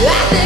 Yeah.